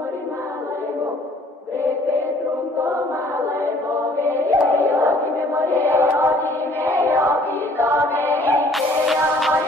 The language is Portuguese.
Mori